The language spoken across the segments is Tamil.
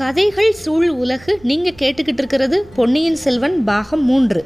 கதைகள் சூழ் உலகு நீங்கள் கேட்டுக்கிட்டு இருக்கிறது பொன்னியின் செல்வன் பாகம் மூன்று.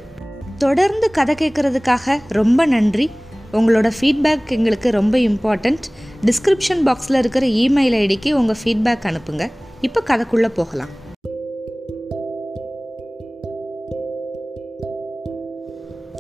தொடர்ந்து கதை கேட்குறதுக்காக ரொம்ப நன்றி. உங்களோட ஃபீட்பேக் எங்களுக்கு ரொம்ப இம்பார்ட்டண்ட் டிஸ்கிரிப்ஷன் பாக்ஸில் இருக்கிற இமெயில் ஐடிக்கு உங்கள் ஃபீட்பேக் அனுப்புங்க. இப்போ கதைக்குள்ளே போகலாம்.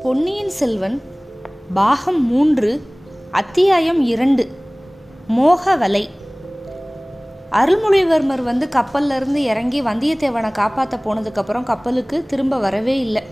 பொன்னியின் செல்வன் பாகம் மூன்று அத்தியாயம் இரண்டு மோகவலை. அருள்மொழிவர்மர் வந்து கப்பல்லேருந்து இறங்கி வந்தியத்தேவனை காப்பாற்ற போனதுக்கப்புறம் கப்பலுக்கு திரும்ப வரவே இல்லை.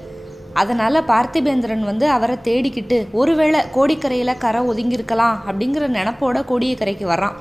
அதனால் பார்த்திபேந்திரன் வந்து அவரை தேடிக்கிட்டு ஒருவேளை கோடிக்கரையில் கரை ஒதுங்கியிருக்கலாம் அப்படிங்கிற நினப்போட கோடியக்கரைக்கு வர்றான்.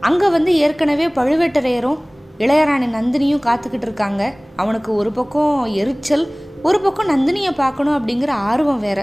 அங்கே வந்து ஏற்கனவே பழுவேட்டரையரும் இளையராணி நந்தினியும் காத்துக்கிட்டு இருக்காங்க. அவனுக்கு ஒரு பக்கம் எரிச்சல் ஒரு பக்கம் நந்தினியை பார்க்கணும் அப்படிங்கிற ஆர்வம் வேற.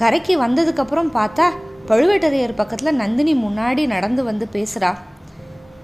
கரைக்கு வந்ததுக்கப்புறம் பார்த்தா பழுவேட்டரையர் பக்கத்தில் நந்தினி முன்னாடி நடந்து வந்து பேசுகிறா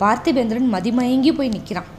பார்த்திபேந்திரன் மதிமயங்கி போய் நிற்கிறான்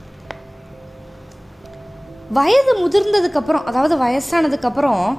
வயது முதிர்ந்ததுக்கப்புறம் அதாவது வயசானதுக்கப்புறம்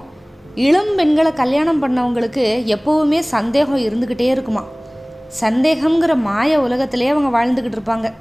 இளம் பெண்களை கல்யாணம் பண்ணவங்களுக்கு எப்போவுமே சந்தேகம் இருந்துக்கிட்டே இருக்குமா? சந்தேகங்கிற மாய உலகத்திலே அவங்க வாழ்ந்துக்கிட்டு இருப்பாங்க.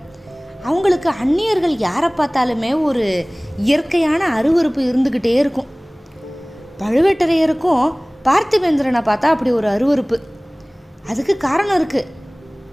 அவங்களுக்கு அந்நியர்கள் யாரை பார்த்தாலுமே ஒரு இயற்கையான அருவறுப்பு இருந்துக்கிட்டே இருக்கும். பழுவேட்டரையருக்கும் பார்த்திபேந்திரனை பார்த்தா அப்படி ஒரு அருவருப்பு. அதுக்கு காரணம் இருக்குது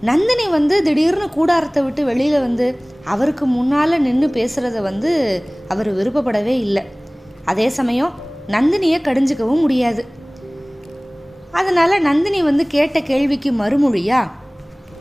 நந்தினி வந்து திடீர்னு கூடாரத்தை விட்டு வெளியில் வந்து அவருக்கு முன்னால் நின்று பேசுகிறத வந்து அவர் விருப்பப்படவே இல்லை. அதே சமயம் நந்தினியை கடிஞ்சிக்கவும் முடியாது. அதனால் நந்தினி வந்து கேட்ட கேள்விக்கு மறுமொழியா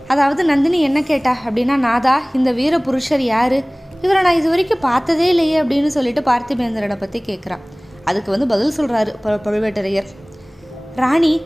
அதாவது நந்தினி என்ன கேட்டா? அப்படின்னா நாதா இந்த வீர புருஷர் யாரு? இவரை நான் இது வரைக்கும் பார்த்ததே இல்லையே அப்படின்னு சொல்லிட்டு பார்த்திபேந்திரனை பற்றி கேட்குறான் அதுக்கு வந்து பதில் சொல்கிறாரு பழுவேட்டரையர். ராணி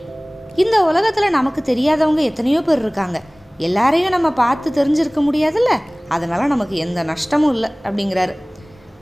இந்த உலகத்தில் நமக்கு தெரியாதவங்க எத்தனையோ பேர் இருக்காங்க. எல்லாரையும் நம்ம பார்த்து தெரிஞ்சிருக்க முடியாதுல்ல? அதனால் நமக்கு எந்த நஷ்டமும் இல்லை அப்படிங்கிறாரு.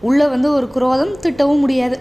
உள்ளே வந்து ஒரு குரோதம் திட்டவும் முடியாது.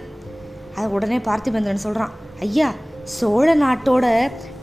அதை உடனே பார்த்திபேந்திரன் சொல்கிறான் ஐயா சோழ நாட்டோட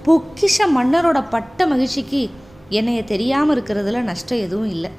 பொக்கிஷ மன்னரோட பட்ட மகிழ்ச்சிக்கு என்னைய தெரியாமல் இருக்கிறதுல நஷ்டம் எதுவும் இல்லை.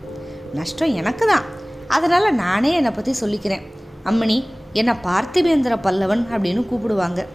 நஷ்டம் எனக்கு தான். அதனால் நானே என்னை பற்றி சொல்லிக்கிறேன். அம்மணி என்னை பார்த்திபேந்திர பல்லவன் அப்படின்னு கூப்பிடுவாங்க.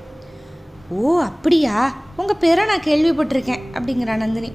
ஓ அப்படியா? உங்கள் பேரை நான் கேள்விப்பட்டிருக்கேன் அப்படிங்கிற நந்தினி.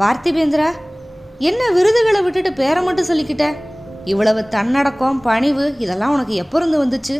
பார்த்திபேந்திரா என்ன விருதுகளை விட்டுட்டு பேரை மட்டும் சொல்லிக்கிட்ட? இவ்வளவு தன்னடக்கம் பணிவு இதெல்லாம் உனக்கு எப்போ இருந்து வந்துச்சு?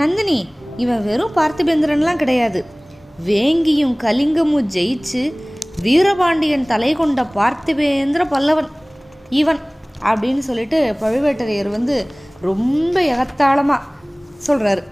நந்தினி இவன் வெறும் பார்த்திபேந்திரன்லாம் கிடையாது. வேங்கியும் கலிங்கமும் ஜெயிச்சு வீரபாண்டியன் தலை கொண்ட பார்த்திபேந்திர பல்லவன் இவன் அப்படின்னு சொல்லிட்டு பழுவேட்டரையர் வந்து ரொம்ப எகத்தாளமாக சொல்கிறாரு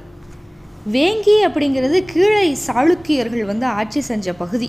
வேங்கி அப்படிங்கிறது கீழே சாளுக்கியர்கள் வந்து ஆட்சி செஞ்ச பகுதி.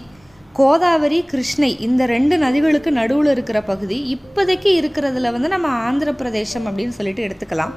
கோதாவரி கிருஷ்ணை இந்த ரெண்டு நதிகளுக்கு நடுவில் இருக்கிற பகுதி இப்போதைக்கு இருக்கிறதுல வந்து நம்ம ஆந்திர பிரதேசம் அப்படின்னு சொல்லிட்டு எடுத்துக்கலாம்.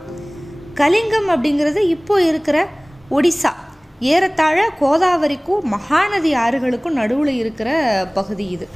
கலிங்கம் அப்படிங்கிறது இப்போ இருக்கிற ஒடிசா. ஏறத்தாழ கோதாவரிக்கும் மகாநதி ஆறுகளுக்கும் நடுவில் இருக்கிற பகுதி இது.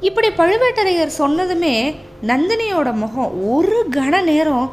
இப்படி பழுவேட்டரையர் சொன்னதுமே நந்தினியோட முகம் ஒரு கண நேரம்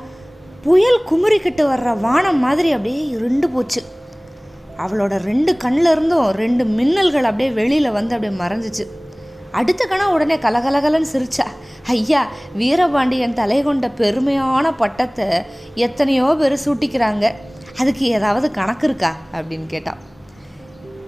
புயல் குமுறிக்கிட்டு வர்ற வானம் மாதிரி அப்படியே இருண்டு போச்சு. அவளோட ரெண்டு கண்ணில் இருந்தும் ரெண்டு மின்னல்கள் அப்படியே வெளியில் வந்து அப்படியே மறைஞ்சிச்சு. அடுத்த கணம் உடனே கலகலகலன்னு சிரிச்சா. ஐயா வீரபாண்டியன் தலை கொண்ட பெருமையான பட்டத்தை எத்தனையோ பேர் சூட்டிக்கிறாங்க. அதுக்கு ஏதாவது கணக்கு இருக்கா? அப்படின்னு கேட்டான்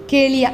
கேளியா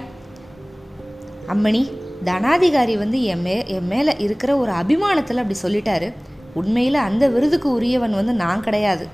அம்மணி தனாதிகாரி வந்து என் மே என் மேலே இருக்கிற ஒரு அபிமானத்தில் அப்படி சொல்லிட்டாரு. உண்மையில் அந்த விருதுக்கு உரியவன் வந்து நான் கிடையாது.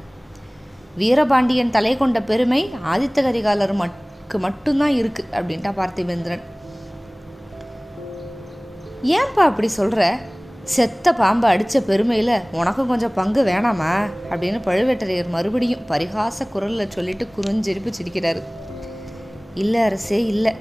வீரபாண்டியன் தலை கொண்ட பெருமை ஆதித்த கரிகாலர் மட்கு மட்டும்தான் இருக்கு அப்படின்ட்டா பார்த்திபேந்திரன் ஏன்பா அப்படி சொல்கிற செத்த பாம்பை அடித்த பெருமையில் உனக்கும் கொஞ்சம் பங்கு வேணாமா? அப்படின்னு பழுவேட்டரையர் மறுபடியும் பரிகாச குரலில் சொல்லிட்டு குறுஞ்சிரிப்பு சிரிக்கிறாரு. இல்லை அரசே இல்லை.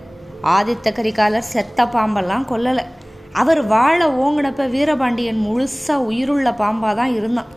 ஆதித்த கரிகாலர் செத்த பாம்பெல்லாம் கொல்லலை. அவர் வாழ ஓங்கினப்ப வீரபாண்டியன் முழுசாக உயிருள்ள பாம்பாக தான் இருந்தான்.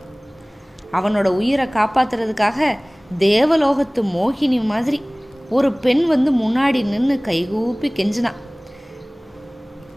அவனோட உயிரை காப்பாத்துறதுக்காக தேவலோகத்து மோகினி மாதிரி ஒரு பெண் வந்து முன்னாடி நின்று கைகூப்பி கெஞ்சினான்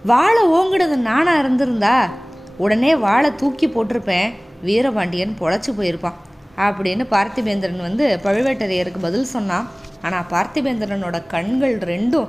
வாழை ஓங்கினது நானாக இருந்திருந்தா? உடனே வாழை தூக்கி போட்டிருப்பேன். வீரபாண்டியன் பொழைச்சி போயிருப்பான். அப்படின்னு பார்த்திபேந்திரன் வந்து பழுவேட்டரையருக்கு பதில் சொன்னான். ஆனால் பார்த்திபேந்திரனோட கண்கள் ரெண்டும்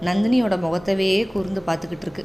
நந்தினியோட முகத்தவே கூர்ந்து பார்த்துக்கிட்டு இருக்கு.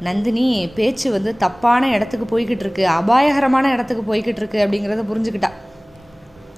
நந்தினி பேச்சு வந்து தப்பான இடத்துக்கு போய்கிட்டு இருக்கு அபாயகரமான இடத்துக்கு போய்கிட்டு இருக்கு அப்படிங்கிறத புரிஞ்சுக்கிட்டா.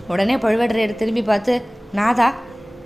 உடனே பழுவேட்டரையர் திரும்பி பார்த்து நாதா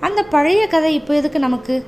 அந்த பழைய கதை இப்போ எதுக்கு நமக்கு?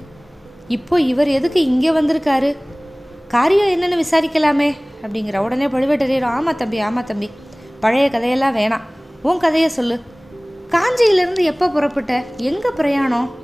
இப்போ இவர் எதுக்கு இங்கே வந்திருக்காரு? காரியம் என்னென்னு விசாரிக்கலாமே அப்படிங்கிற உடனே பழுவேட்டரையர் ஆமா தம்பி ஆமா தம்பி பழைய கதையெல்லாம் வேணாம். உன் கதையை சொல்லு. காஞ்சியிலேருந்து எப்போ புறப்பட்ட? எங்கே பிரயாணம்?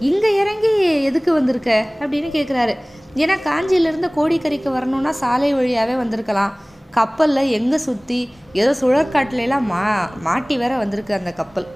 இங்கே இறங்கி எதுக்கு வந்திருக்க? அப்படின்னு கேட்குறாரு ஏன்னா காஞ்சியிலேருந்து கோடிக்கரைக்கு வரணும்னா சாலை வழியாகவே வந்திருக்கலாம். கப்பலில் எங்கே சுற்றி ஏதோ சுழற்காட்டிலலாம் மா மாட்டி வேற வந்திருக்கு அந்த கப்பல்.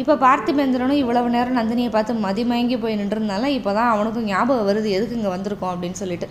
இப்போ பார்த்திபேந்திரனும் இவ்வளவு நேரம் நந்தினியை பார்த்து மதிமயங்கி போய் நின்றுருந்தாலும் இப்போ தான் அவனுக்கும் ஞாபகம் வருது எதுக்கு இங்கே வந்திருக்கோம் அப்படின்னு சொல்லிட்டு.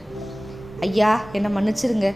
ஐயா என்னை மன்னிச்சிருங்க.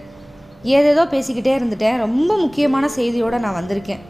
ஏதேதோ பேசிக்கிட்டே இருந்துட்டேன். ரொம்ப முக்கியமான செய்தியோடு நான் வந்திருக்கேன்.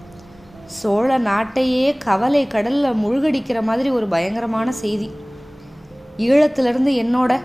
சோழ நாட்டையே கவலை கடலில் முழுகடிக்கிற மாதிரி ஒரு பயங்கரமான செய்தி. ஈழத்திலிருந்து என்னோட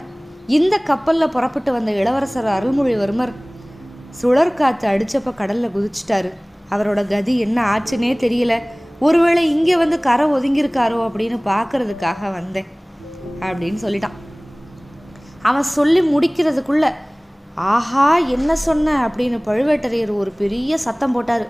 இந்த கப்பலில் புறப்பட்டு வந்த இளவரசர் அருள்மொழிவர்மர் சுழற்காற்று அடித்தப்போ கடலில் குதிச்சிட்டாரு. அவரோட கதி என்ன ஆச்சுன்னே தெரியல. ஒருவேளை இங்கே வந்து கரை ஒதுங்கியிருக்காரோ அப்படின்னு பார்க்கறதுக்காக வந்தேன் அப்படின்னு சொல்லிட்டான். அவன் சொல்லி முடிக்கிறதுக்குள்ள ஆஹா என்ன சொன்ன? அப்படின்னு பழுவேட்டரையர் ஒரு பெரிய சத்தம் போட்டார்.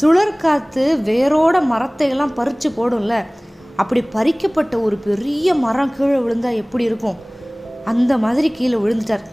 சுழற்காத்து வேரோட மரத்தை எல்லாம் பறித்து போடும்ல அப்படி பறிக்கப்பட்ட ஒரு பெரிய மரம் கீழே விழுந்தா எப்படி இருக்கும்? அந்த மாதிரி கீழே விழுந்துட்டார்.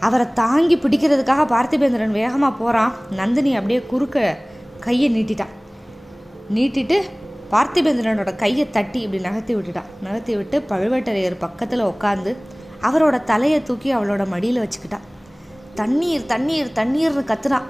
அவரை தாங்கி பிடிக்கிறதுக்காக பார்த்திபேந்திரன் வேகமாக போகிறான் நந்தினி அப்படியே குறுக்க கையை நீட்டிட்டான் நீட்டிட்டு பார்த்திபேந்திரனோட கையை தட்டி இப்படி நகர்த்தி விட்டுட்டான் நகர்த்தி விட்டு பழுவேட்டரையர் பக்கத்தில் உட்காந்து அவரோட தலையை தூக்கி அவளோட மடியில் வச்சுக்கிட்டான் தண்ணீர் தண்ணீர் தண்ணீர்னு கத்துனான்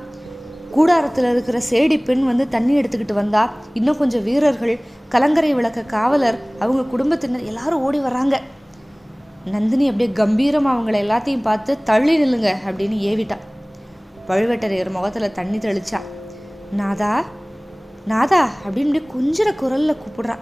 கூடாரத்தில் இருக்கிற சேடி பெண் வந்து தண்ணி எடுத்துக்கிட்டு வந்தா இன்னும் கொஞ்சம் வீரர்கள் கலங்கரை விளக்க காவலர் அவங்க குடும்பத்தினர் எல்லாரும் ஓடி வராங்க நந்தினி அப்படியே கம்பீரமாக அவங்கள எல்லாத்தையும் பார்த்து தள்ளி நில்லுங்க அப்படின்னு ஏவிட்டா. பழுவேட்டரையர் முகத்தில் தண்ணி தெளிச்சா. நாதா நாதா அப்படின்னு அப்படியே கொஞ்சிற குரலில் கூப்பிடுறா.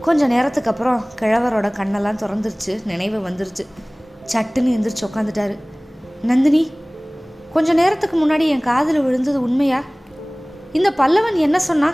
கொஞ்ச நேரத்துக்கு அப்புறம் கிழவரோட கண்ணெல்லாம் திறந்துருச்சு நினைவு வந்துருச்சு. சட்டுன்னு எந்திரிச்சு உட்காந்துட்டாரு நந்தினி கொஞ்ச நேரத்துக்கு முன்னாடி என் காதில் விழுந்தது உண்மையா? இந்த பல்லவன் என்ன சொன்னா?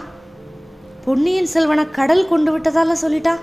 பொன்னியின் செல்வனை கடல் கொண்டு விட்டதால சொல்லிட்டான்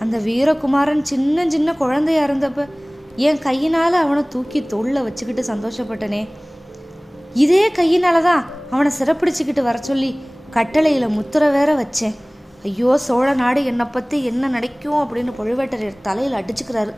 அந்த வீரகுமாரன் சின்ன சின்ன குழந்தையா இருந்தப்ப என் கையினால் அவனை தூக்கி தோளில் வச்சுக்கிட்டு சந்தோஷப்பட்டனே. இதே கையினால தான் அவனை சிறப்பிடிச்சுக்கிட்டு வர சொல்லி கட்டளையில் முத்திரை வேற வச்சேன். ஐயோ சோழ நாடு என்னை பற்றி என்ன நினைக்கும் அப்படின்னு பழுவேட்டரையர் தலையில் அடிச்சுக்கிறாரு.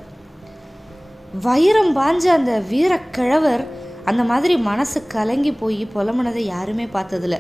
வைரம் பாஞ்ச அந்த வீரக்கிழவர் அந்த மாதிரி மனசு கலங்கி போய் புலம்புனதை யாருமே பார்த்ததில்ல.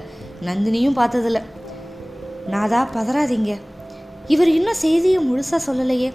நந்தினியும் பார்த்ததில்ல. நாதா பதறாதீங்க. இவர் இன்னும் செய்தியை முழுசாக சொல்லலையே.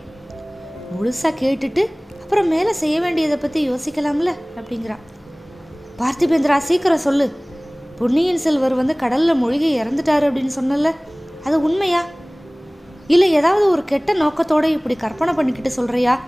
முழுசாக கேட்டுட்டு அப்புறம் மேலே செய்ய வேண்டியதை பற்றி யோசிக்கலாம்ல? அப்படிங்கிறா. பார்த்திபேந்திரா சீக்கிரம் சொல்லு. பொன்னியின் செல்வர் வந்து கடலில் மூழ்கி இறந்துட்டாரு அப்படின்னு சொன்னல அது உண்மையா? இல்லை ஏதாவது ஒரு கெட்ட நோக்கத்தோட இப்படி கற்பனை பண்ணிக்கிட்டு சொல்கிறியா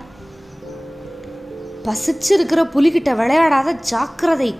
பசிச்சிருக்கிற புலிகிட்ட விளையாடாத ஜாக்கிரதை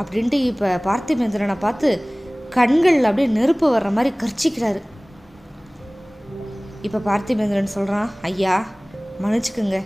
அப்படின்ட்டு இப்போ பார்த்திபேந்திரனை பார்த்து கண்கள் அப்படியே நெருப்பு வர்ற மாதிரி கர்ச்சிக்கிறாரு. இப்போ பார்த்திபேந்திரன் சொல்கிறான் ஐயா மன்னிச்சுக்குங்க.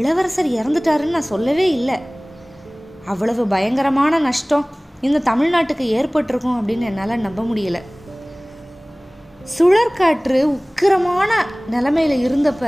இளவரசர் இறந்துட்டாருன்னு நான் சொல்லவே இல்லை. அவ்வளவு பயங்கரமான நஷ்டம் இந்த தமிழ்நாட்டுக்கு ஏற்பட்டிருக்கும் அப்படின்னு என்னால் நம்ப முடியல. சுழற்காற்று உக்கிரமான நிலமையில இருந்தப்ப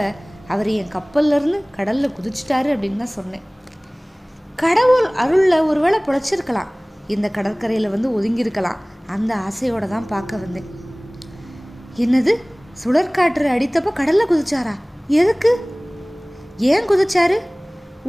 அவர் என் கப்பல்லேருந்து கடலில் கடல்ல குதிச்சிட்டாரு அப்படின்னு தான் சொன்னேன். கடவுள் அருளில் ஒருவேளை பிழைச்சிருக்கலாம் இந்த கடற்கரையில் வந்து ஒதுங்கியிருக்கலாம். அந்த ஆசையோட தான் பார்க்க வந்தேன். என்னது? சுழற்காற்று அடித்தப்போ கடலில் குதிச்சாரா? எதுக்கு? ஏன் குதிச்சாரு?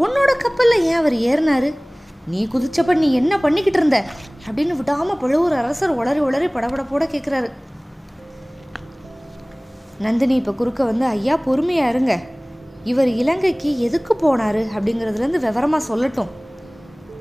உன்னோட கப்பலில் ஏன் அவர் ஏறினாரு? நீ குதிச்சப்ப நீ என்ன பண்ணிக்கிட்டு இருந்த? அப்படின்னு விடாமல் பழுவூர் அரசர் உளறி உளறி படபடப்போட கேட்குறாரு நந்தினி இப்போ குறுக்க வந்து ஐயா பொறுமையா இருங்க. இவர் இலங்கைக்கு எதுக்கு போனாரு? அப்படிங்கிறதுலேருந்து விவரமாக சொல்லட்டும்.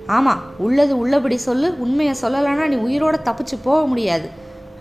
ஆமாம் உள்ளது உள்ளபடி சொல்லு உண்மையை சொல்லலைன்னா நீ உயிரோட தப்பிச்சு போக முடியாது.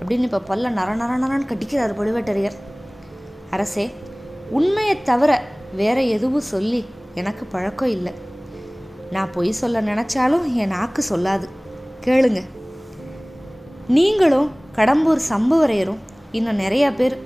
அப்படின்னு இப்போ பல்ல நர நர நரன்னு கட்டிக்கிறார் பழுவேட்டரையர். அரசே உண்மையை தவிர வேற எதுவும் சொல்லி எனக்கு பழக்கம் இல்லை. நான் பொய் சொல்ல நினச்சாலும் என் நாக்கு சொல்லாது. கேளுங்க. நீங்களும் கடம்பூர் சம்புவரையரும் இன்னும் நிறையா பேர்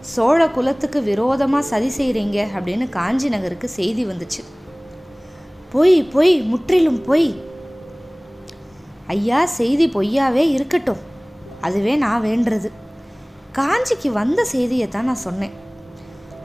சோழ குலத்துக்கு விரோதமாக சதி செய்கிறீங்க அப்படின்னு காஞ்சி நகருக்கு செய்தி வந்துச்சு. பொய் பொய் முற்றிலும் பொய். ஐயா செய்தி பொய்யாவே இருக்கட்டும். அதுவே நான் வேண்டுறது. காஞ்சிக்கு வந்த செய்தியை தான் நான் சொன்னேன்.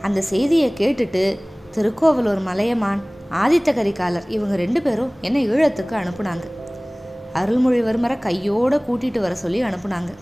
அந்த செய்தியை கேட்டுட்டு திருக்கோவலூர் மலையமான் ஆதித்த கரிகாலர் இவங்க ரெண்டு பேரும் என்னை ஈழத்துக்கு அனுப்புனாங்க. அருள்மொழிவர்மரை கையோடு கூட்டிட்டு வர சொல்லி அனுப்புனாங்க.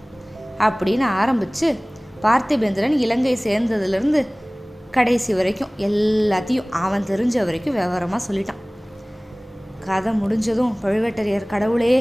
அப்படின்னு ஆரம்பிச்சு பார்த்திபேந்திரன் இலங்கை சேர்ந்ததுலேருந்து கடைசி வரைக்கும் எல்லாத்தையும் அவன் தெரிஞ்ச வரைக்கும் விவரமாக சொல்லிட்டான். கதை முடிஞ்சதும் பழுவேட்டரையர் கடவுளே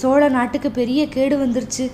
சோழ நாட்டுக்கு பெரிய கேடு வந்துருச்சு.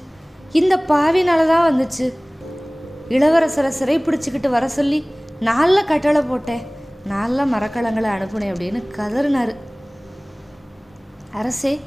இந்த பாவினால தான் வந்துச்சு. இளவரசரை சிறை பிடிச்சிக்கிட்டு வர சொல்லி நாளில் கட்டளை போட்டேன். நல்ல மரக்கலங்களை அனுப்புனேன் அப்படின்னு கதறினாரு. அரசே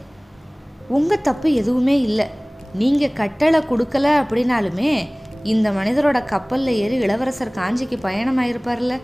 உங்கள் தப்பு எதுவுமே இல்லை. நீங்கள் கட்டளை கொடுக்கல அப்படின்னாலுமே இந்த மனிதரோட கப்பலில் ஏறி இளவரசர் காஞ்சிக்கு பயணமாயிருப்பார்ல.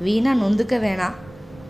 வீணா நொந்துக்க வேணாம்.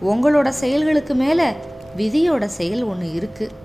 உங்களோட செயல்களுக்கு மேலே விதியோட செயல் ஒன்று இருக்குது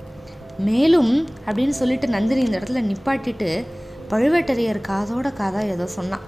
மேலும் அப்படின்னு சொல்லிட்டு நந்தினி இந்த இடத்துல நிப்பாட்டிட்டு பழுவேட்டரையர் காதோட காதாக ஏதோ சொன்னான்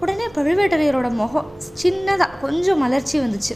உடனே பழுவேட்டரையரோட முகம் சின்னதாக கொஞ்சம் மலர்ச்சி வந்துச்சு.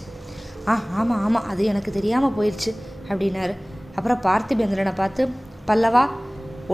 ஆ ஆமாம் ஆமாம் அது எனக்கு தெரியாமல் போயிடுச்சு அப்படின்னாரு. அப்புறம் பார்த்திபேந்திரனை பார்த்து பல்லவா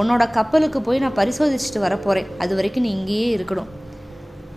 உன்னோட கப்பலுக்கு போய் நான் பரிசோதிச்சுட்டு வரப்போகிறேன் அது வரைக்கும் நீ இங்கேயே இருக்கணும்.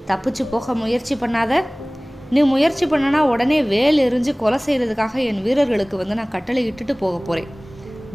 தப்பிச்சு போக முயற்சி பண்ணாத. நீ முயற்சி பண்ணனா உடனே வேல் எரிஞ்சு கொலை செய்கிறதுக்காக என் வீரர்களுக்கு வந்து நான் கட்டளை இட்டுட்டு போக போகிறேன்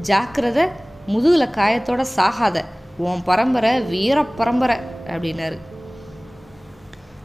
ஜாக்கிரத முதுகில் காயத்தோட சாகாத உன் பரம்பரை வீர பரம்பரை அப்படின்னாரு.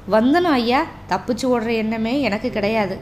வந்தனும் ஐயா தப்பிச்சு ஓடுற எண்ணமே எனக்கு கிடையாது.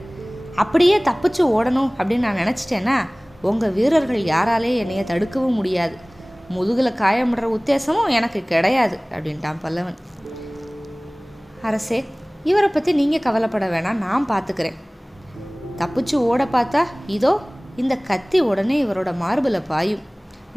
அப்படியே தப்பிச்சு ஓடணும் அப்படின்னு நான் நினச்சிட்டேன்னா உங்கள் வீரர்கள் யாராலே என்னைய தடுக்கவும் முடியாது. முதுகில் காயமிடுற உத்தேசமும் எனக்கு கிடையாது அப்படின்ட்டான் பல்லவன். அரசே இவரை பற்றி நீங்கள் கவலைப்பட வேணாம் நான் பார்த்துக்கிறேன் தப்பிச்சு ஓட பார்த்தா இதோ இந்த கத்தி உடனே இவரோட மார்பில் பாயும்.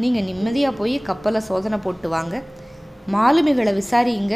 நீங்கள் நிம்மதியாக போய் கப்பலை சோதனை போட்டு வாங்க. மாலுமிகளை விசாரியுங்க.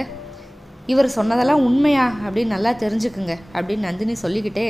இவர் சொன்னதெல்லாம் உண்மையா அப்படின்னு நல்லா தெரிஞ்சுக்குங்க அப்படின்னு நந்தினி சொல்லிக்கிட்டே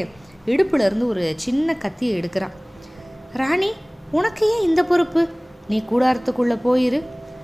இடுப்புலேருந்து ஒரு சின்ன கத்தியை எடுக்கிறான் ராணி உனக்கு ஏன் இந்த பொறுப்பு? நீ கூடாரத்துக்குள்ளே போயிரு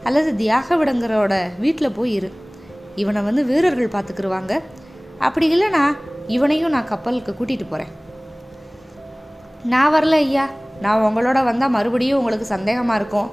அல்லது தியாக விடங்கரோட வீட்டில் போயிரு. இவனை வந்து வீரர்கள் பார்த்துக்கிருவாங்க அப்படி இல்லைனா இவனையும் நான் கப்பலுக்கு கூட்டிகிட்டு போகிறேன் நான் வரல ஐயா. நான் உங்களோட வந்தால் மறுபடியும் உங்களுக்கு சந்தேகமாக இருக்கும்.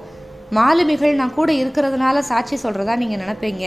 மாலுமிகள் நான் கூட இருக்கிறதுனால சாட்சி சொல்கிறதா நீங்கள் நினைப்பீங்க.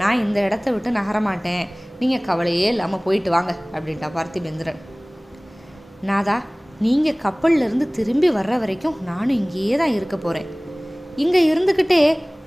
நான் இந்த இடத்த விட்டு நகர மாட்டேன். நீங்கள் கவலையே இல்லாமல் போயிட்டு வாங்க அப்படின்ட்டா பார்த்திபேந்திரன். நாதா நீங்கள் கப்பல்லேருந்து திரும்பி வர்ற வரைக்கும் நானும் இங்கேயே தான் இருக்க போகிறேன் இங்கே இருந்துக்கிட்டே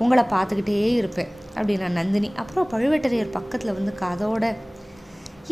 உங்களை பார்த்துக்கிட்டே இருப்பேன் அப்படின்னா நந்தினி. அப்புறம் பழுவேட்டரையர் பக்கத்தில் வந்து காதோட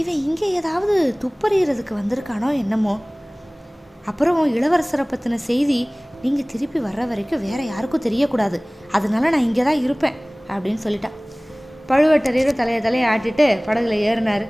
இவன் இங்கே ஏதாவது துப்பறியறதுக்கு வந்திருக்கானோ என்னமோ. அப்புறம் இளவரசரை பற்றின செய்தி நீங்கள் திருப்பி வர்ற வரைக்கும் வேற யாருக்கும் தெரியக்கூடாது. அதனால நான் இங்கே தான் இருப்பேன் அப்படின்னு சொல்லிட்டான் பழுவட்டரையர் தலையை தலையை ஆட்டிட்டு படகுல ஏறினார்.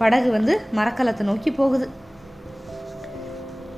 படகு வந்து மரக்கலத்தை நோக்கி போகுது.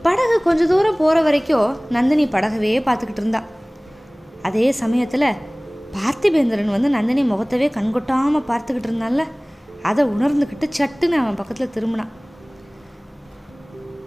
படகு கொஞ்ச தூரம் போகிற வரைக்கும் நந்தினி படகவே பார்த்துக்கிட்டு இருந்தான் அதே சமயத்தில் பார்த்திபேந்திரன் வந்து நந்தினி முகத்தவே கண்கொட்டாமல் பார்த்துக்கிட்டு இருந்தான்ல. அதை உணர்ந்துக்கிட்டு சட்டுன்னு அவன் பக்கத்தில் திரும்பினான்.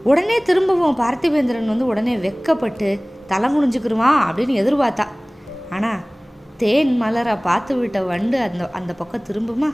உடனே திரும்பவும் பார்த்திவேந்திரன் வந்து உடனே வெக்கப்பட்டு தலை குனிஞ்சுக்கிருவான் அப்படின்னு எதிர்பார்த்தா. ஆனால் தேன் மலரை பார்த்து விட்ட வண்டு அந்த அந்த பக்கம் திரும்புமா?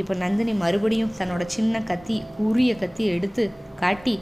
இப்போ நந்தினி மறுபடியும் தன்னோட சின்ன கத்தி உரிய கத்தி எடுத்து காட்டி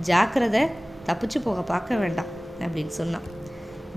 ஜாக்கிரதை தப்பிச்சு போக பார்க்க வேண்டாம் அப்படின்னு சொன்னான்.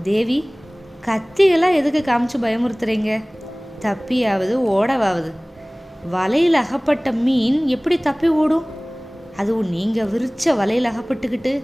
தேவி கத்தியெல்லாம் எதுக்கு காமிச்சு பயமுறுத்துறீங்க? தப்பியாவது ஓடவாவது வலையில் அகப்பட்ட மீன் எப்படி தப்பி ஓடும்? அதுவும் நீங்கள் விரிச்ச வலையில் அகப்பட்டுக்கிட்டு.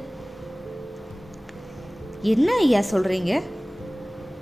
என்ன ஐயா சொல்கிறீங்க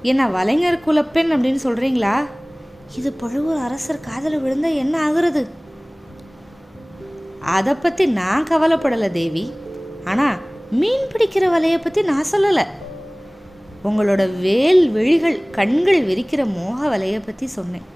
என்ன வலைஞர் குலப்பெண் அப்படின்னு சொல்கிறீங்களா இது பழுவூர் அரசர் காதில் விழுந்தா என்ன ஆகுறது? அதை பற்றி நான் கவலைப்படலை தேவி. ஆனால் மீன் பிடிக்கிற வலையை பற்றி நான் சொல்லலை. உங்களோட வேல் வெளிகள் கண்கள் விரிக்கிற மோக வலையை பற்றி சொன்னேன்.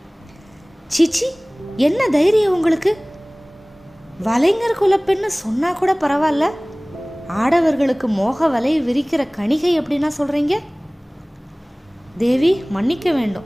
சிச்சி என்ன தைரியம் உங்களுக்கு? வலைஞர் குலப்பெண்ணு சொன்னா கூட பரவாயில்ல. ஆடவர்களுக்கு மோக வலை விரிக்கிற கணிகை எப்படின்னா சொல்கிறீங்க தேவி மன்னிக்க வேண்டும்.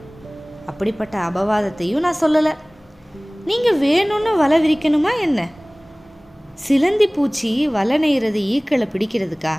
அப்படிப்பட்ட அபவாதத்தையும் நான் சொல்லலை. நீங்கள் வேணும்னு வலை விரிக்கணுமா என்ன? சிலந்தி பூச்சி வலை நெய்கிறது ஈக்களை பிடிக்கிறதுக்கா?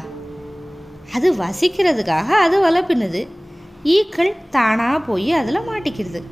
அது வசிக்கிறதுக்காக அது வலை பின்னுது. ஈக்கள் தானாக போய் அதில் மாட்டிக்கிறது.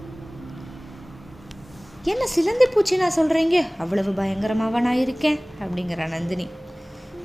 என்ன சிலந்தி பூச்சி நான் சொல்கிறீங்க அவ்வளவு பயங்கரமாவா நான் இருக்கேன் அப்படிங்கிற நந்தினி.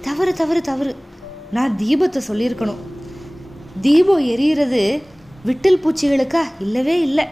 தவறு தவறு தவறு. நான் தீபத்தை சொல்லியிருக்கணும். தீபம் எரியிறது விட்டில் பூச்சிகளுக்கா? இல்லவே இல்லை.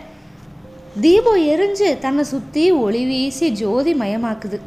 தீபம் எரிஞ்சு தன்னை சுற்றி ஒளி வீசி ஜோதி மயமாக்குது.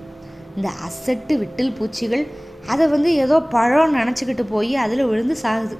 இந்த அசட்டு விட்டில் பூச்சிகள் அதை வந்து ஏதோ பழம் நினச்சிக்கிட்டு போய் அதில் விழுந்து சாகுது.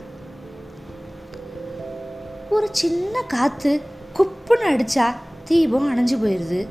ஒரு சின்ன காற்று குப்புன்னு அடித்தா தீபம் அணைஞ்சு போயிடுது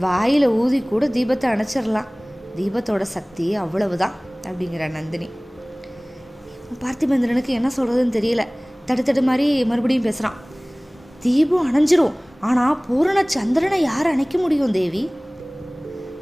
வாயில் ஊதி கூட தீபத்தை அணைச்சிடலாம் தீபத்தோட சக்தி அவ்வளவுதான் அப்படிங்கிற நந்தினி. பார்த்திபேந்திரனுக்கு என்ன சொல்கிறதுன்னு தெரியல. தடுத்தடு மாதிரி மறுபடியும் பேசுகிறான் தீபம் அணைஞ்சிரும் ஆனால் பூரண சந்திரனை யார் அணைக்க முடியும் தேவி?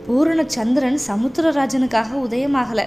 பூரண சந்திரன் சமுத்திரராஜனுக்காக உதயமாகலை.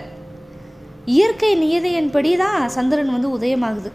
இயற்கை நியதியின்படி தான் சந்திரன் வந்து உதயமாகுது.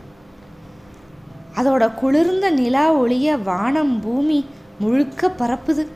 அதோட குளிர்ந்த நிலா ஒளிய வானம் பூமி முழுக்க பரப்புது.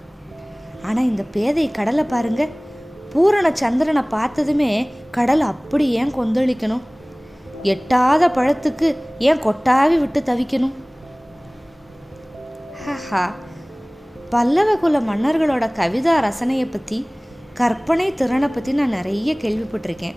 ஆனால் இந்த பேதை கடலை பாருங்க. பூரண சந்திரனை பார்த்ததுமே கடல் அப்படி ஏன் கொந்தளிக்கணும்? எட்டாத பழத்துக்கு ஏன் கொட்டாவி விட்டு தவிக்கணும்? ஹஹா. பல்லவ குல மன்னர்களோட கவிதா ரசனையை பற்றி கற்பனை திறனை பற்றி நான் நிறைய கேள்விப்பட்டிருக்கேன்.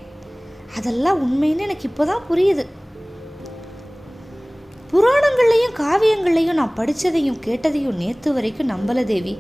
அதெல்லாம் உண்மைன்னு எனக்கு இப்போ தான் புரியுது. புராணங்கள்லையும் காவியங்கள்லையும் நான் படித்ததையும் கேட்டதையும் நேற்று வரைக்கும் நம்பல தேவி.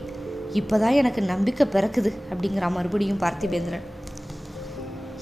இப்போதான் எனக்கு நம்பிக்கை பிறக்குது அப்படிங்கிற மறுபடியும் பார்த்திபேந்திரன்.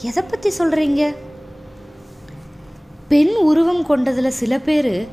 எதை பற்றி சொல்கிறீங்க பெண் உருவம் கொண்டதில் சில பேர்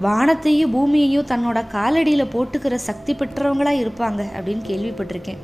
வானத்தையும் பூமியையும் தன்னோட காலடியில் போட்டுக்கிற சக்தி பெற்றவங்களா இருப்பாங்க அப்படின்னு கேள்விப்பட்டிருக்கேன்.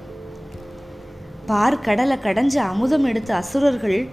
பார் கடலை கடைஞ்சு அமுதம் எடுத்த அசுரர்கள்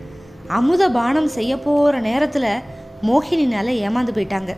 அமுத பானம் செய்ய போகிற நேரத்தில் மோகினினால ஏமாந்து போயிட்டாங்க.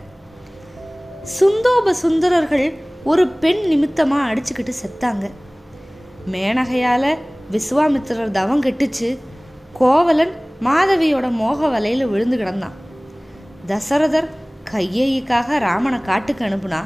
சுந்தோப சுந்தரர்கள் ஒரு பெண் நிமித்தமாக அடிச்சுக்கிட்டு செத்தாங்க. மேனகையால் விஸ்வாமித்திரர் தவம் கெட்டுச்சு. கோவலன் மாதவியோட மோக வலையில் விழுந்து கிடந்தான். தசரதர் கையேயிக்காக ராமனை காட்டுக்கு அனுப்புனா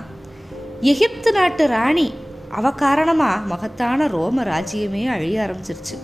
எகிப்து நாட்டு ராணி அவ காரணமாக மகத்தான ரோம ராஜ்யமே அழிய ஆரம்பிச்சிருச்சு.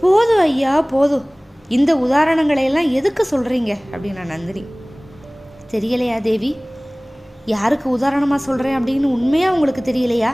போதும் ஐயா போதும் இந்த உதாரணங்களை எல்லாம் எதுக்கு சொல்கிறீங்க அப்படின்னா நந்தினி. தெரியலையா தேவி? யாருக்கு உதாரணமாக சொல்கிறேன் அப்படின்னு உண்மையாக உங்களுக்கு தெரியலையா?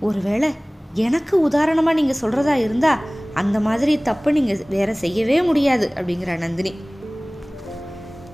ஒருவேளை எனக்கு உதாரணமாக நீங்கள் சொல்கிறதா இருந்தால் அந்த மாதிரி தப்பு நீங்கள் வேற செய்யவே முடியாது அப்படிங்கிற நந்தினி.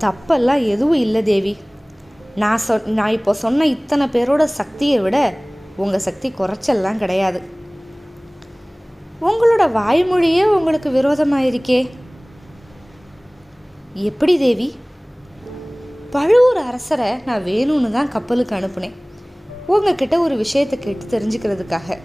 தப்பெல்லாம் எதுவும் இல்லை தேவி. நான் சொ நான் இப்போ சொன்ன இத்தனை பேரோட சக்தியை விட உங்கள் சக்தி குறைச்சல்லாம் கிடையாது. உங்களோட வாய்மொழியே உங்களுக்கு விரோதமாக இருக்கே எப்படி தேவி? பழுவூர் அரசரை நான் வேணும்னு தான் கப்பலுக்கு அனுப்புனேன். உங்ககிட்ட ஒரு விஷயத்தை கேட்டு தெரிஞ்சுக்கிறதுக்காக.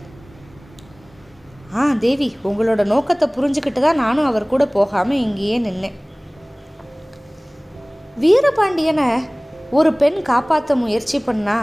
ஆ தேவி உங்களோட நோக்கத்தை புரிஞ்சுக்கிட்டு தான் நானும் அவர் கூட போகாமல் இங்கேயே நின்னேன். வீரபாண்டியனை ஒரு பெண் காப்பாற்ற முயற்சி பண்ணா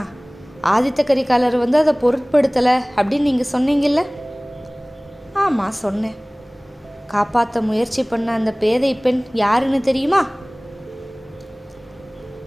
ஆதித்த கரிகாலர் வந்து அதை பொருட்படுத்தலை அப்படின்னு நீங்கள் சொன்னீங்கல்ல? ஆமாம் சொன்னேன். காப்பாற்ற முயற்சி பண்ண அந்த பேதை பெண் யாருன்னு தெரியுமா?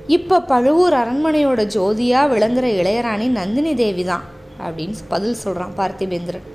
இப்போ பழுவூர் அரண்மனையோட ஜோதியாக விளங்குற இளையராணி நந்தினி தேவி தான் அப்படின்னு பதில் சொல்கிறான் பார்த்திபேந்திரன்.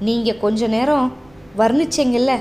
நீங்கள் கொஞ்ச நேரம் வர்ணிச்சிங்கல்ல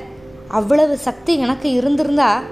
அவ்வளவு சக்தி எனக்கு இருந்திருந்தா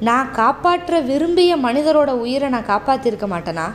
நான் காப்பாற்ற விரும்பிய மனிதரோட உயிரை நான் காப்பாற்றிருக்க மாட்டேனா?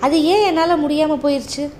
அது ஏன் என்னால் முடியாமல் போயிடுச்சு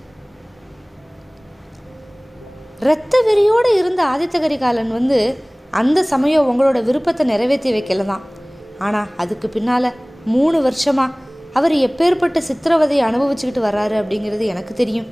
இரத்த வெறியோடு இருந்த ஆதித்த கரிகாலன் வந்து அந்த சமயம் உங்களோட விருப்பத்தை நிறைவேற்றி வைக்கல தான் ஆனால் அதுக்கு பின்னால் மூணு வருஷமாக அவர் எப்பேற்பட்ட சித்திரவதையை அனுபவிச்சுக்கிட்டு வர்றாரு அப்படிங்கிறது எனக்கு தெரியும்.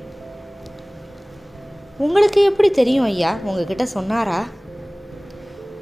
உங்களுக்கு எப்படி தெரியும் ஐயா? உங்ககிட்ட சொன்னாரா?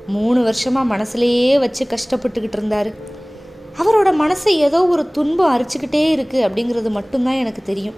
மூணு வருஷமாக மனசுலையே வச்சு கஷ்டப்பட்டுக்கிட்டு இருந்தார். அவரோட மனசை ஏதோ ஒரு துன்பம் அரிச்சுக்கிட்டே இருக்குது அப்படிங்கிறது மட்டும்தான் எனக்கு தெரியும்.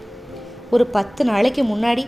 ஒரு பத்து நாளைக்கு முன்னாடி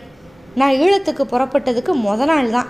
நான் ஈழத்துக்கு புறப்பட்டதுக்கு முத நாள் தான்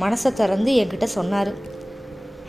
மனசை திறந்து என்கிட்ட சொன்னார்.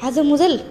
அது முதல்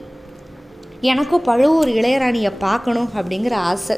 எனக்கும் பழுவூர் இளையராணியை பார்க்கணும் அப்படிங்கிற ஆசை.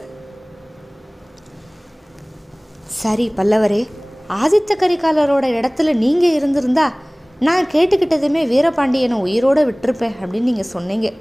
சரி பல்லவரே ஆதித்த கரிகாலரோட இடத்துல நீங்கள் இருந்திருந்தா நான் கேட்டுக்கிட்டதுமே வீரபாண்டியனை உயிரோடு விட்டுருப்பேன் அப்படின்னு நீங்கள் சொன்னீங்க.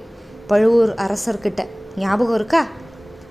பழுவூர் அரசர்கிட்ட. ஞாபகம் இருக்கா?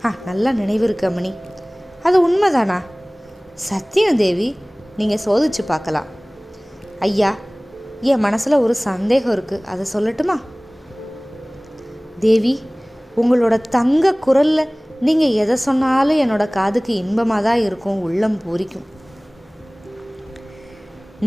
ஆ நல்லா நினைவு இருக்கு அம்மணி. அது உண்மைதானா? சத்தியம் தேவி நீங்கள் சோதிச்சு பார்க்கலாம். ஐயா என் மனசில் ஒரு சந்தேகம் இருக்குது அதை சொல்லட்டுமா? தேவி உங்களோட தங்க குரலில் நீங்கள் எதை சொன்னாலும் என்னோட காதுக்கு இன்பமாக தான் இருக்கும் உள்ளம் பூரிக்கும்.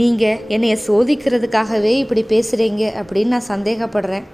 நீங்கள் என்னைய சோதிக்கிறதுக்காகவே இப்படி பேசுகிறீங்க அப்படின்னு நான் சந்தேகப்படுறேன்.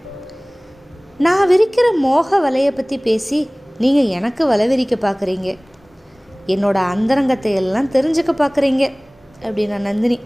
நான் விரிக்கிற மோக வலையை பற்றி பேசி நீங்கள் எனக்கு வலை விரிக்க பார்க்குறீங்க என்னோட அந்தரங்கத்தை எல்லாம் தெரிஞ்சுக்க பார்க்குறீங்க அப்படின்னா நந்தினி.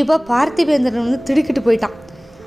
இப்போ பார்த்திபேந்திரன் வந்து திடுக்கிட்டு போயிட்டான்.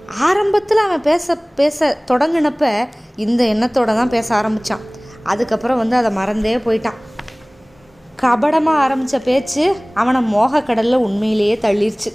ஆரம்பத்தில் அவன் பேச பேச தொடங்கினப்ப இந்த எண்ணத்தோடு தான் பேச ஆரம்பித்தான் அதுக்கப்புறம் வந்து அதை மறந்தே போயிட்டான். கபடமாக ஆரம்பித்த பேச்சு அவனை மோகக்கடலில் உண்மையிலேயே தள்ளிருச்சு.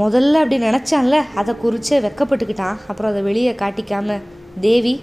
முதல்ல அப்படி நினச்சான்ல அதை குறிச்சே வெக்கப்பட்டுக்கிட்டான். அப்புறம் அதை வெளியே காட்டிக்காம தேவி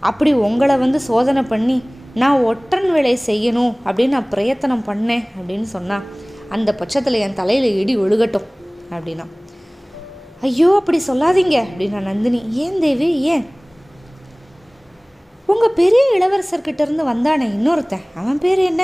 அப்படி உங்களை வந்து சோதனை பண்ணி நான் ஒற்றன் வேலை செய்யணும் அப்படின்னு நான் பிரயத்தனம் பண்ணேன் அப்படின்னு சொன்னான். அந்த பட்சத்தில் என் தலையில் இடி ஒழுகட்டும் அப்படின்னா ஐயோ அப்படி சொல்லாதீங்க அப்படின்னா நந்தினி. ஏன் தேவி ஏன்? உங்கள் பெரிய இளவரசர்கிட்ட இருந்து வந்தானே இன்னொருத்தன். அவன் பேர் என்ன?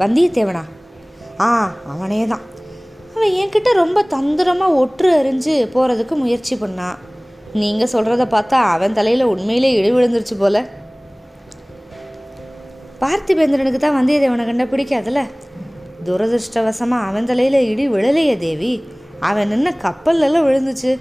வந்தியத்தேவனா? ஆ அவனே தான் அவன் என்கிட்ட ரொம்ப தந்திரமாக ஒற்று அறிஞ்சு போகிறதுக்கு முயற்சி பண்ணான் நீங்கள் சொல்கிறத பார்த்தா அவன் தலையில் உண்மையிலே இடி விழுந்துருச்சு போல. பார்த்திபேந்திரனுக்கு தான் வந்தியத்தேவனை கண்ட பிடிக்காதுல்ல துரதிருஷ்டவசமாக அவன் தலையில் இடி விழலையே தேவி. அவன் நின்ன கப்பல்லெல்லாம் விழுந்துச்சு.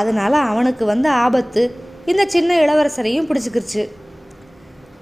அதனால் அவனுக்கு வந்த ஆபத்து இந்த சின்ன இளவரசரையும் பிடிச்சிக்கிருச்சு.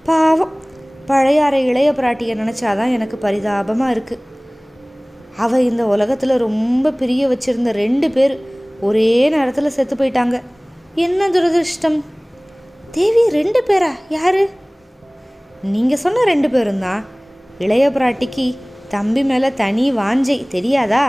பாவம். பழையாறை இளைய பிராட்டியை நினச்சாதான் எனக்கு பரிதாபமாக இருக்குது அவள் இந்த உலகத்தில் ரொம்ப பிரிய வச்சிருந்த ரெண்டு பேர் ஒரே நேரத்தில் செத்து போயிட்டாங்க. என்ன துரதிருஷ்டம்? தேவி ரெண்டு பேரா? யாரு? நீங்கள் சொன்ன ரெண்டு பேரும் தான் இளைய பிராட்டிக்கு தம்பி மேலே தனி வாஞ்சை தெரியாதா?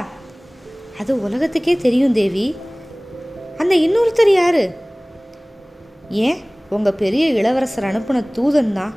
அது உலகத்துக்கே தெரியும் தேவி. அந்த இன்னொருத்தர் யாரு? ஏன் உங்கள் பெரிய இளவரசர் அனுப்பின தூதன் தான்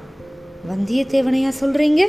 வந்தியத்தேவனையா சொல்கிறீங்க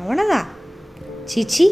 அவனதான் சிச்சி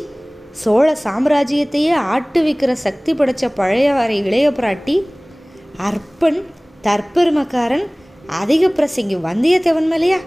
சோழ சாம்ராஜ்யத்தையே ஆட்டுவிக்கிற சக்தி படைச்ச பழைய வரை இளைய பிராட்டி அற்பன் தற்பெருமக்காரன் அதிக பிரசங்கி வந்தியத்தேவன் மேலையா?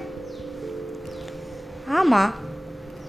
ஆமாம்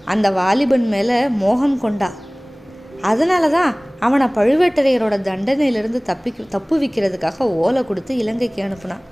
அந்த வாலிபன் மேலே மோகம் கொண்டா. அதனால தான் அவனை பழுவேட்டரையரோட தண்டனையிலிருந்து தப்பி தப்பு விற்கிறதுக்காக ஓலை கொடுத்து இலங்கைக்கு அனுப்புனான்.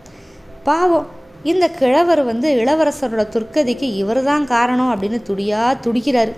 பாவம் இந்த கிழவர் வந்து இளவரசரோட துர்க்கதிக்கு இவர் தான் காரணம் அப்படின்னு துடியா துடிக்கிறாரு.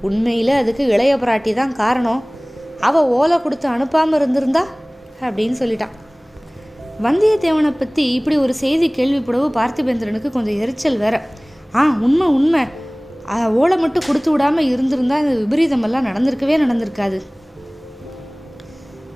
உண்மையில் அதுக்கு இளைய பிராட்டி தான் காரணம். அவள் ஓலை கொடுத்து அனுப்பாமல் இருந்திருந்தா? அப்படின்னு சொல்லிட்டான். வந்தியத்தேவனை பற்றி இப்படி ஒரு செய்தி கேள்விப்படவு பார்த்திபேந்திரனுக்கு கொஞ்சம் எரிச்சல் வேற. ஆ உண்மை உண்மை. ஓலை மட்டும் கொடுத்து விடாமல் இருந்திருந்தா இந்த விபரீதமெல்லாம் நடந்திருக்கவே நடந்திருக்காது.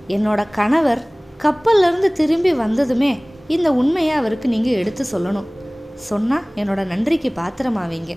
என்னோட கணவர் கப்பல்லேருந்து திரும்பி வந்ததுமே இந்த உண்மையை அவருக்கு நீங்கள் எடுத்து சொல்லணும். சொன்னால் என்னோட நன்றிக்கு பாத்திரமாவீங்க.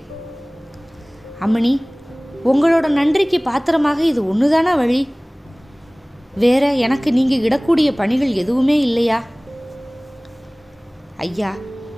அம்மணி உங்களோட நன்றிக்கு பாத்திரமாக இது ஒன்றுதானா வழி? வேற எனக்கு நீங்கள் இடக்கூடிய பணிகள் எதுவுமே இல்லையா? ஐயா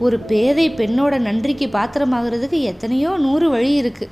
ஒரு பேதை பெண்ணோட நன்றிக்கு பாத்திரமாகிறதுக்கு எத்தனையோ நூறு வழி இருக்கு.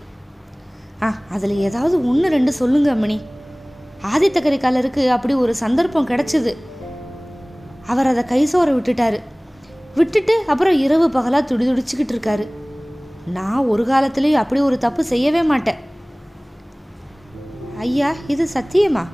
ஆ அதில் ஏதாவது ஒன்று ரெண்டு சொல்லுங்க அம்மணி. ஆதித்த கரிகாலருக்கு அப்படி ஒரு சந்தர்ப்பம் கிடைச்சிது. அவர் அதை கைசோர விட்டுட்டாரு. விட்டுட்டு அப்புறம் இரவு பகலாக துடி துடிச்சுக்கிட்டு இருக்காரு. நான் ஒரு காலத்துலேயும் அப்படி ஒரு தப்பு செய்யவே மாட்டேன். ஐயா இது சத்தியமா?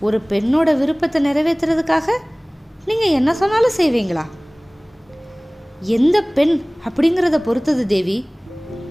ஒரு பெண்ணோட விருப்பத்தை நிறைவேற்றுறதுக்காக நீங்கள் என்ன சொன்னாலும் செய்வீங்களா? எந்த பெண் அப்படிங்கிறத பொறுத்தது தேவி.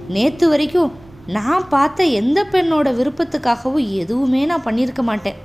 நேற்று வரைக்கும் நான் பார்த்த எந்த பெண்ணோட விருப்பத்துக்காகவும் எதுவுமே நான் பண்ணியிருக்க மாட்டேன்.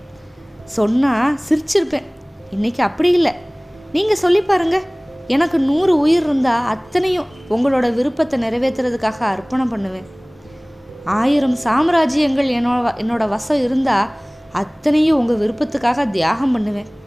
சொன்னால் சிரிச்சிருப்பேன். இன்னைக்கு அப்படி இல்லை. நீங்கள் சொல்லி பாருங்க. எனக்கு நூறு உயிர் இருந்தால் அத்தனையும் உங்களோட விருப்பத்தை நிறைவேற்றுறதுக்காக அர்ப்பணம் பண்ணுவேன். ஆயிரம் சாம்ராஜ்யங்கள் என்னோட என்னோட வசம் இருந்தால் அத்தனையும் உங்கள் விருப்பத்துக்காக தியாகம் பண்ணுவேன்.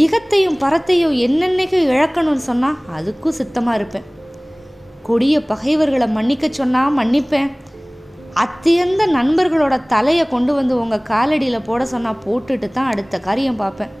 இகத்தையும் பரத்தையும் என்னென்னைக்கு இழக்கணும்னு சொன்னால் அதுக்கும் சித்தமாக இருப்பேன். கொடிய பகைவர்களை மன்னிக்க சொன்னால் மன்னிப்பேன். அத்தியந்த நண்பர்களோட தலையை கொண்டு வந்து உங்கள் காலடியில் போட சொன்னால் போட்டுட்டு தான் அடுத்த காரியம் பார்ப்பேன்.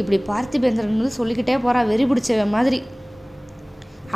இப்படி பார்த்திபேந்திரன் வந்து சொல்லிக்கிட்டே போகிறான் வெறி பிடிச்சவன் மாதிரி.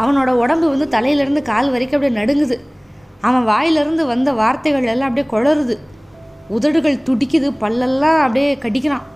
அவனோட உடம்பு வந்து தலையிலேருந்து கால் வரைக்கும் அப்படியே நடுங்குது. அவன் வாயிலிருந்து வந்த வார்த்தைகள் எல்லாம் அப்படியே குளறுது உதடுகள் துடிக்குது பல்லெல்லாம் அப்படியே கடிக்கிறான்.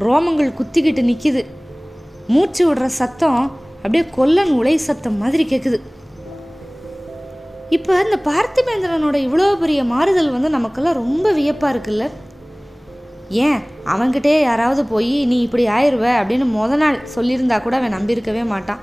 ரோமங்கள் குத்திக்கிட்டு நிற்கிது மூச்சு விடுற சத்தம் அப்படியே கொல்லன் உலை சத்தம் மாதிரி கேட்குது இப்போ இந்த பார்த்திபேந்திரனோட இவ்வளோ பெரிய மாறுதல் வந்து நமக்கெல்லாம் ரொம்ப வியப்பாக இருக்குல்ல? ஏன்? அவன்கிட்டயே யாராவது போய் நீ இப்படி ஆயிடுவ அப்படின்னு முத நாள் சொல்லியிருந்தா கூட அவன் நம்பியிருக்கவே மாட்டான்.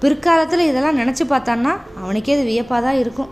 பிற்காலத்தில் இதெல்லாம் நினச்சி பார்த்தான்னா அவனுக்கே இது வியப்பாக தான் இருக்கும்.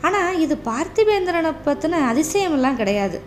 ஆனால் இது பார்த்திபேந்திரனை பற்றின அதிசயமெல்லாம் கிடையாது.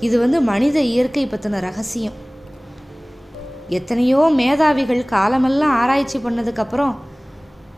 இது வந்து மனித இயற்கை பற்றின ரகசியம். எத்தனையோ மேதாவிகள் காலமெல்லாம் ஆராய்ச்சி பண்ணதுக்கப்புறம்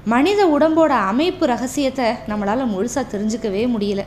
மனித உடம்போட அமைப்பு ரகசியத்தை நம்மளால் முழுசாக தெரிஞ்சுக்கவே முடியல.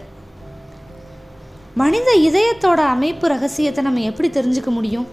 மனித இதயத்தோட அமைப்பு ரகசியத்தை நம்ம எப்படி தெரிஞ்சுக்க முடியும்?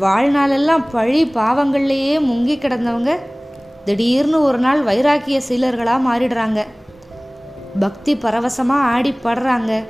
வாழ்நாளெல்லாம் பழி பாவங்கள்லேயே முங்கி கிடந்தவங்க திடீர்னு ஒரு நாள் வைராக்கிய சீலர்களாக மாறிடுறாங்க. பக்தி பரவசமாக ஆடி படுறாங்க.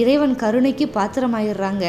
இறைவன் கருணைக்கு பாத்திரமாயிடுறாங்க.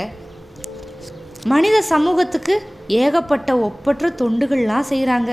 மனித சமூகத்துக்கு ஏகப்பட்ட ஒப்பற்ற தொண்டுகள்லாம் செய்கிறாங்க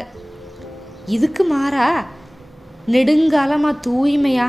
இதுக்கு மாறா நெடுங்காலமாக தூய்மையா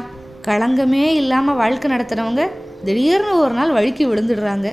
களங்கமே இல்லாமல் வாழ்க்கை நடத்துகிறவங்க திடீர்னு ஒரு நாள் வழுக்கி விழுந்துடுறாங்க.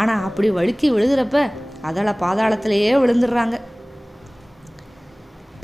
ஆனால் அப்படி வழுக்கி விழுகிறப்ப அதால் பாதாளத்திலேயே விழுந்துடுறாங்க.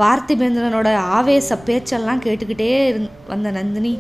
பார்த்திபேந்திரனோட ஆவேச பேச்செல்லாம் கேட்டுக்கிட்டே இருந் வந்த நந்தினி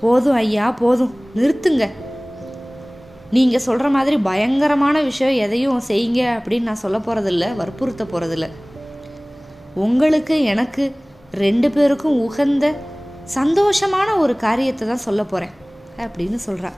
போதும் ஐயா போதும் நிறுத்துங்க. நீங்கள் சொல்கிற மாதிரி பயங்கரமான விஷயம் எதையும் செய்யுங்க அப்படின்னு நான் சொல்ல போகிறதில்ல வற்புறுத்த போகிறதில்ல உங்களுக்கு எனக்கு ரெண்டு பேருக்கும் உகந்த சந்தோஷமான ஒரு காரியத்தை தான் சொல்ல போகிறேன் அப்படின்னு சொல்கிறா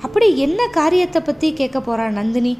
அப்படி என்ன காரியத்தை பற்றி கேட்க போகிறா நந்தினி?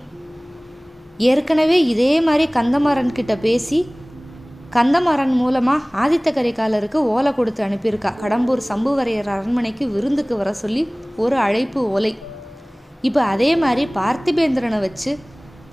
ஏற்கனவே இதே மாதிரி கந்தமாறன் கிட்ட பேசி கந்தமாறன் மூலமாக ஆதித்த கரிகாலருக்கு ஓலை கொடுத்து அனுப்பியிருக்கா. கடம்பூர் சம்புவரையர் அரண்மனைக்கு விருந்துக்கு வர சொல்லி ஒரு அழைப்பு ஓலை. இப்போ அதே மாதிரி பார்த்திபேந்திரனை வச்சு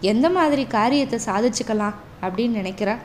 எந்த மாதிரி காரியத்தை சாதிச்சுக்கலாம் அப்படின்னு நினைக்கிறா?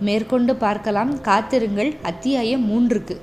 மேற்கொண்டு பார்க்கலாம். காத்திருங்கள். அத்தியாயம் மூன்றுக்கு.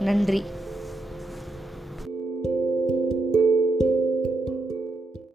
நன்றி.